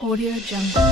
Audio Jungle.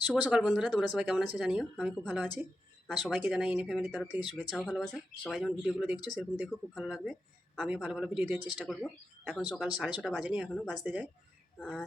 শুভ সকাল বন্ধুরা, তোমরা সবাই কেমন আছো জানিও? আমি খুব ভালো আছি। আর সবাইকে জানাই এনে ফ্যামিলির তরফ থেকে শুভেচ্ছাও ভালোবাসা। সবাই যেমন ভিডিওগুলো দেখছ, সেরকম দেখো, খুব ভালো লাগবে। আমিও ভালো ভালো ভিডিও দেওয়ার চেষ্টা করব। এখন সকাল সাড়ে ছটা বাজেনি এখনও বাজতে যায়।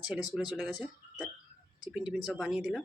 ছেলে স্কুলে চলে গেছে তার টিফিন টিফিন সব বানিয়ে দিলাম।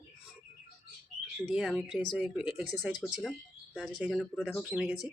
দিয়ে আমি ফ্রেশ হয়ে একটু এক্সারসাইজ করছিলাম। তা সেই জন্য পুরো দেখো ঘেমে গেছি।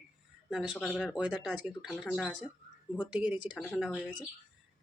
নাহলে সকালবেলার ওয়েদারটা আজকে একটু ঠান্ডা ঠান্ডা আছে। ভোর থেকেই দেখছি ঠান্ডা ঠান্ডা হয়ে গেছে।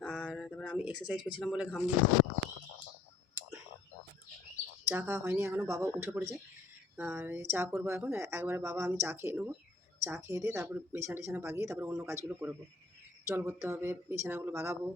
আর তারপরে আমি এক্সারসাইজ করছিলাম বলে ঘাম দিয়েছি চা খাওয়া হয়নি এখনও বাবা উঠে পড়েছে। আর চা করব এখন। একবারে বাবা আমি চা খেয়ে নেব। চা খেয়ে দিয়ে তারপরে বিছানা টিছানা বাগিয়ে তারপরে অন্য কাজগুলো করব। জল ভরতে হবে, বিছানাগুলো বাগাবো।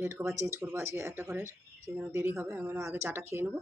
বেড কভার চেঞ্জ করব আজকে একটা ঘরের। সেই জন্য দেরি হবে, আমি আগে চাটা খেয়ে নেব।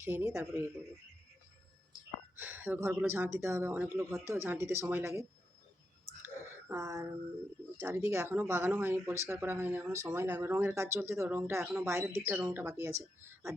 খেয়ে নিয়ে তারপরে ইয়ে করব। এবার ঘরগুলো ঝাঁট দিতে হবে, অনেকগুলো ঘর তো, ঝাঁট দিতে সময় লাগে। আর চারিদিকে এখনও বাগানো হয়নি, পরিষ্কার করা হয়নি এখনও সময় লাগবে। রঙের কাজ চলছে তো, রঙটা এখনও বাইরের দিকটা রঙটা বাকি আছে। আর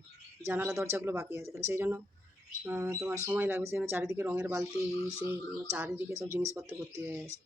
জানালা, দরজাগুলো বাকি আছে, তাহলে সেই জন্য তোমার সময় লাগবে, সেই জন্য চারিদিকে রঙের বালতি, সেই চারিদিকে সব জিনিসপত্র ভর্তি হয়ে গেছে।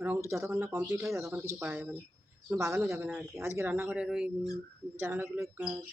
রঙটা যতক্ষণ না কমপ্লিট হয়, ততক্ষণ কিছু করা যাবে না। বাগানো যাবে না আর কি। আজকে রান্নাঘরের ওই জানালাগুলো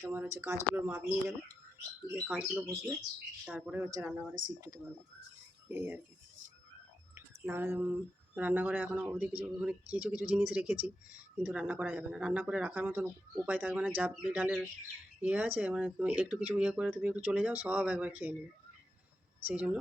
তোমার হচ্ছে কাঁচগুলোর মাপ নিয়ে যাবে। দিয়ে কাঁচগুলো বসবে তারপরে হচ্ছে রান্নাঘরে শিফট হতে পারবে। এই আর কি। নাহলে রান্নাঘরে এখনও অবধি কিছু মানে কিছু কিছু জিনিস রেখেছি, কিন্তু রান্না করা যাবে না। রান্না করে রাখার মতন উপায় থাকবে না। যা ডালের ইয়ে আছে মানে তুমি একটু কিছু ইয়ে করে তুমি একটু চলে যাও, সব একবার খেয়ে নেবে সেই জন্য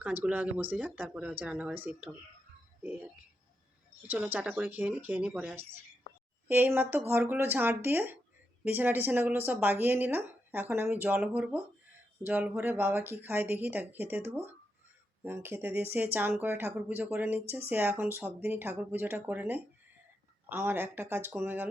কাঁচগুলো আগে বসে যাক, তারপরে হচ্ছে রান্নাঘরে শিফট হবে। এই আর কি। চলো চাটা করে খেয়ে নিই খেয়ে নিই পরে আসছি। এই মাত্র ঘরগুলো ঝাঁট দিয়ে বিছানা টিছানাগুলো সব বাগিয়ে নিলাম। এখন আমি জল ভরবো। জল ভরে বাবা কি খায় দেখি, তাকে খেতে দেবো। খেতে দিয়ে সে চান করে ঠাকুর পুজো করে নিচ্ছে। সে এখন সব দিনই ঠাকুর পুজোটা করে নেয়। আমার একটা কাজ কমে গেল।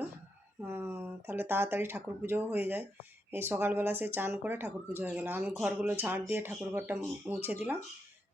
তাহলে তাড়াতাড়ি ঠাকুর পুজোও হয়ে যায়। এই সকালবেলা সে চান করে ঠাকুর পুজো হয়ে গেল। আমি ঘরগুলো ঝাঁট দিয়ে ঠাকুর ঘরটা মুছে দিলাম।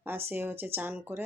আর সে হচ্ছে চান করে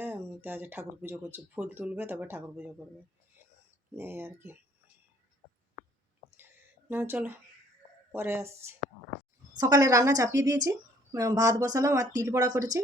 ঠাকুর পুজো করছে, ফুল তুলবে, তারপর ঠাকুর পুজো করবে। এই আর কি। না চলো, পরে আসছি। সকালে রান্না চাপিয়ে দিয়েছি ভাত বসালাম আর তিল বড়া করেছি।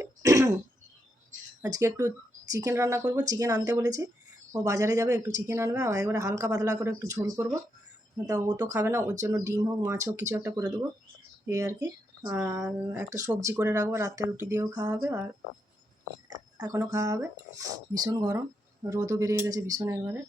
আজকে একটু চিকেন রান্না করব, চিকেন আনতে বলেছি। ও বাজারে যাবে, একটু চিকেন আনবে, আর একবারে হালকা পাতলা করে একটু ঝোল করব। তা ও তো খাবে না, ওর জন্য ডিম হোক, মাছ হোক, কিছু একটা করে দেবো। এই আর কি। আর একটা সবজি করে রাখব রাত্রে রুটি দিয়েও খাওয়া হবে, আর এখনও খাওয়া হবে। ভীষণ গরম, রোদও বেরিয়ে গেছে ভীষণ একবারে।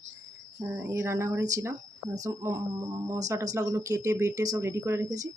এই রান্নাঘরেই ছিলাম। মশলা টশলাগুলো কেটে বেটে সব রেডি করে রেখেছি।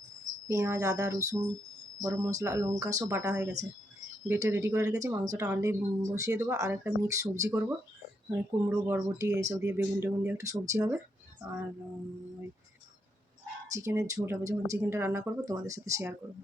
পেঁয়াজ আদা রসুন গরম মশলা লঙ্কা সব বাটা হয়ে গেছে। বেটে রেডি করে রেখেছি। মাংসটা আনলেই উম, বসিয়ে দেবো। আর একটা মিক্স সবজি করব। মানে কুমড়ো বরবটি এইসব দিয়ে বেগুন টেগুন দিয়ে একটা সবজি হবে। আর ওই চিকেনের ঝোল হবে। যখন চিকেনটা রান্না করব তোমাদের সাথে শেয়ার করব।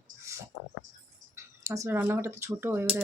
আসলে রান্নাঘরটা তো ছোটো, এবারে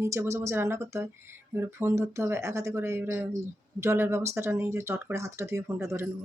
নিচে বসে বসে রান্না করতে হয়। এবারে ফোন ধরতে হবে, এক হাতে করে এবারে জলের ব্যবস্থাটা নেই যে চট করে হাতটা ধুয়ে ফোনটা ধরে নেব।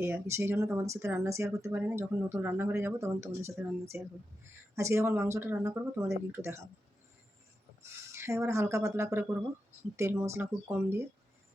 এই আর কি, সেই জন্য তোমাদের সাথে রান্না শেয়ার করতে পারিনি। যখন নতুন রান্নাঘরে যাব তখন তোমাদের সাথে রান্না শেয়ার করব। আজকে যখন মাংসটা রান্না করব তোমাদেরকে একটু দেখাবো। এবারে হালকা পাতলা করে করব, তেল মশলা খুব কম দিয়ে।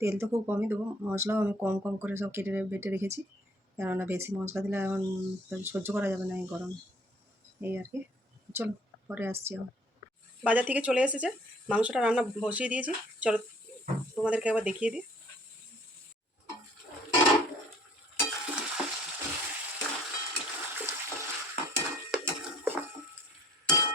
তেল তো খুব কমই দেবো, মশলাও আমি কম কম করে সব কেটে বেটে রেখেছি। কেননা বেশি মশলা দিলে এখন সহ্য করা যাবে না এই গরমে। এই আর কি, চলো। পরে আসছি বাজার থেকে চলে এসেছে। মাংসটা রান্না বসিয়ে দিয়েছি। চলো তোমাদেরকে একবার দেখিয়ে দিই।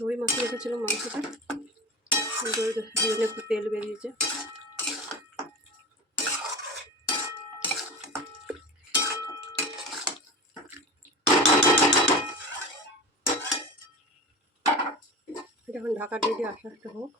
রুই মাছ রেখেছিলাম মাংসটা। একটু তেল বেরিয়েছে। এখন ঢাকা দিয়ে দিয়ে আস্তে আস্তে হোক।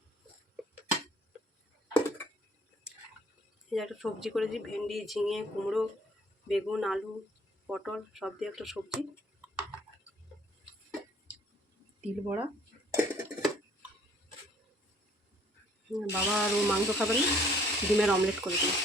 এই একটা সবজি করেছি, ভেন্ডি, ঝিঙে, কুমড়ো, বেগুন, আলু, পটল, সব দিয়ে একটা সবজি। তিল বড়া। বাবা আর ও মাংস খাবে না, ডিমের অমলেট করে দেবো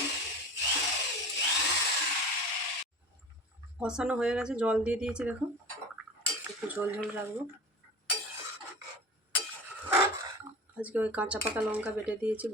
কষানো হয়ে গেছে, জল দিয়ে দিয়েছি দেখো। একটু জল ঝোল রাখব। আজকে ওই কাঁচা পাকা লঙ্কা বেটে দিয়েছি,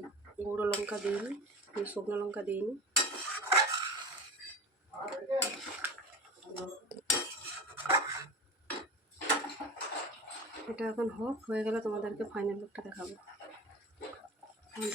গুঁড়ো লঙ্কা দিইনি শুকনো লঙ্কা দিইনি। এটা এখন হোক, হয়ে গেলে তোমাদেরকে ফাইনাল লুকটা দেখাবো।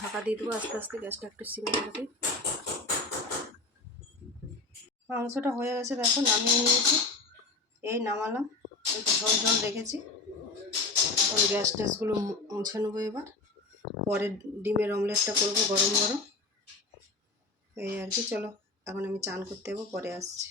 ঢাকা দিয়ে দেবো, আস্তে আস্তে গ্যাসটা একটু সিমে দিই। মাংসটা হয়ে গেছে দেখো, নামিয়ে নিয়েছি। এই নামালাম একটু জল জল রেখেছি। এখন গ্যাস ট্যাসগুলো মুছে নেব এবার। পরে ডিমের অমলেটটা করব গরম গরম। এই আর কি, চলো, এখন আমি চান করতে যাব, পরে আসছি।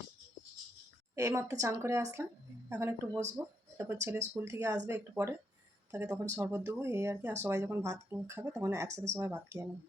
এই মাত্র চান করে আসলাম, এখন একটু বসবো, তারপর ছেলে স্কুল থেকে আসবে একটু পরে। তাকে তখন শরবত দেবো, এই আর কি। আর সবাই যখন ভাত খাবে তখন একসাথে সবাই ভাত খেয়ে নেব।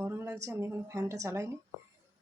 গরম লাগছে, আমি এখন ফ্যানটা চালাইনি।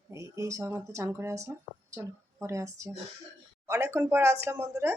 এই এই সব মাত্র চান করে আসলাম। চলো, পরে আসছি অনেকক্ষণ পর আসলাম বন্ধুরা।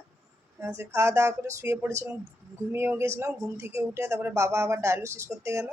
সে খাওয়া দাওয়া করে শুয়ে পড়েছিলাম, ঘুমিয়েও গেছিলাম, ঘুম থেকে উঠে তারপরে বাবা আবার ডায়ালিসিস করতে গেল।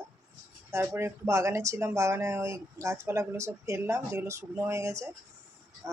তারপরে একটু বাগানে ছিলাম, বাগানে ওই গাছপালাগুলো সব ফেললাম, যেগুলো শুকনো হয়ে গেছে।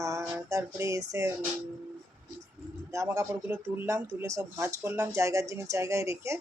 আর তারপরে এসে জামা কাপড়গুলো তুললাম, তুলে সব ভাঁজ করলাম, জায়গার জিনিস জায়গায় রেখে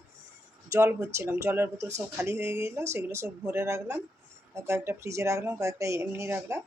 জল ভরছিলাম। জলের বোতল সব খালি হয়ে গেছিল সেগুলো সব ভরে রাখলাম, কয়েকটা ফ্রিজে রাখলাম, কয়েকটা এমনি রাখলাম।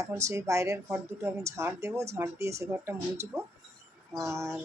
এখন সেই বাইরের ঘর দুটো আমি ঝাড় দেবো, ঝাড় দিয়ে সে ঘরটা মুছবো। আর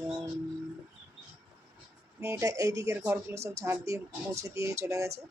মেয়েটা এই দিকের ঘরগুলো সব ঝাড় দিয়ে মুছে দিয়ে চলে গেছে।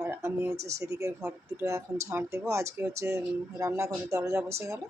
আর আমি হচ্ছে সেদিকের ঘর দুটো এখন ঝাড় দেবো। আজকে হচ্ছে রান্নাঘরের দরজা বসে গেল।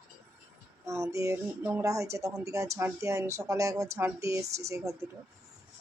দিয়ে নোংরা হয়েছে, তখন থেকে আর ঝাঁট দিয়ে হয়নি। সকালে একবার ঝাঁট দিয়ে এসেছি সেই ঘর দুটো।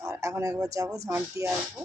আর এখন একবার যাব, ঝাঁট দিয়ে আসব।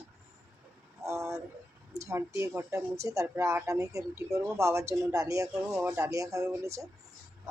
আর ঝাঁট দিয়ে ঘরটা মুছে তারপরে আটা মেখে রুটি করব, বাবার জন্য ডালিয়া করব, বাবা ডালিয়া খাবে বলেছে।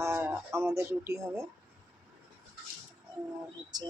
আর আমাদের রুটি হবে। আর হচ্ছে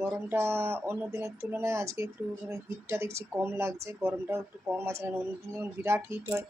গরমটা অন্য দিনের তুলনায় আজকে একটু মানে হিটটা দেখছি কম লাগছে, গরমটাও একটু কম আছে না অন্য দিন যেমন বিরাট হিট হয়,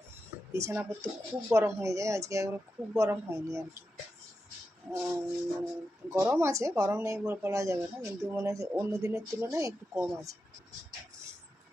বিছানাপত্র খুব গরম হয়ে যায়, আজকে একবারে খুব গরম হয়নি আর কি। গরম আছে, গরম নেই বলে যাবে না, কিন্তু মানে যে অন্য দিনের তুলনায় একটু কম আছে।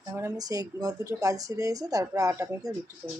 এখন আমি সেই ঘর দুটো কাজ সেরে এসে তারপরে আটা মেখে রুটি করব।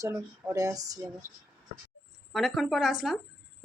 চলো, পরে আসছি আবার। অনেকক্ষণ পর আসলাম,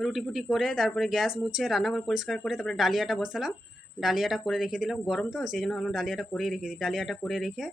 রুটি ফুটি করে, তারপরে গ্যাস মুছে রান্নাঘর পরিষ্কার করে, তারপরে ডালিয়াটা বসালাম। ডালিয়াটা করে রেখে দিলাম, গরম তো, সেই জন্য ডালিয়াটা করেই রেখে দিই। ডালিয়াটা করে রেখে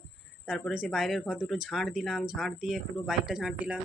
তারপরে সে বাইরের ঘর দুটো ঝাড় দিলাম ঝাড় দিয়ে পুরো বাইরটা ঝাঁট দিলাম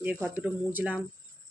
দিয়ে ঘর দুটো মুছলাম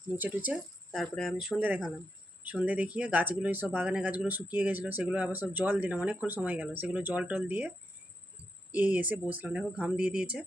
মুছে টুচে তারপরে আমি সন্ধে দেখালাম। সন্ধে দেখিয়ে গাছগুলো সব বাগানে গাছগুলো শুকিয়ে গেছিল, সেগুলো আবার সব জল দিলাম, অনেকক্ষণ সময় গেল, সেগুলো জল টল দিয়ে এই এসে বসলাম। দেখো, ঘাম দিয়ে দিয়েছে।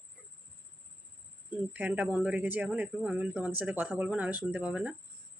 ফ্যানটা বন্ধ রেখেছি এখন একটু, আমি তোমাদের সাথে কথা বলব, না আমি শুনতে পাবে না।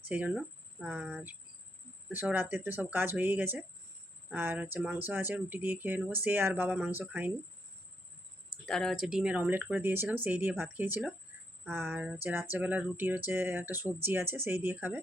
সেই জন্য, আর সব রাত্রের তো সব কাজ হয়েই গেছে। আর হচ্ছে মাংস আছে, রুটি দিয়ে খেয়ে নেব। সে আর বাবা মাংস খায়নি। তারা হচ্ছে ডিমের অমলেট করে দিয়েছিলাম, সেই দিয়ে ভাত খেয়েছিল। আর হচ্ছে রাত্রেবেলা রুটির হচ্ছে একটা সবজি আছে, সেই দিয়ে খাবে।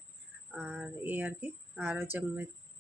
আর এই আর কি। আর হচ্ছে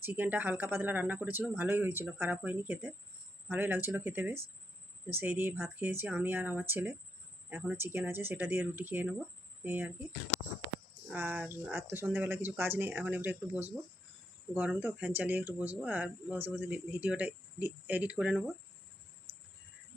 চিকেনটা হালকা পাতলা রান্না করেছিলাম, ভালোই হয়েছিল, খারাপ হয়নি খেতে। ভালোই লাগছিল খেতে বেশ। তো সেই দিয়ে ভাত খেয়েছি আমি আর আমার ছেলে। এখনও চিকেন আছে, সেটা দিয়ে রুটি খেয়ে নেব, এই আর কি। আর আর তো সন্ধ্যেবেলা কিছু কাজ নেই, এখন এবারে একটু বসবো। গরম তো ফ্যান চালিয়ে একটু বসবো আর বসে বসে ভিডিওটা এডিট করে নেব।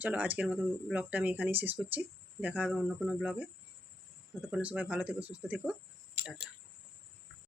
চলো আজকের মতন ব্লগটা আমি এখানেই শেষ করছি। দেখা হবে অন্য কোনো ব্লগে ততক্ষণে সবাই ভালো থেকো, সুস্থ থেকো। টাটা।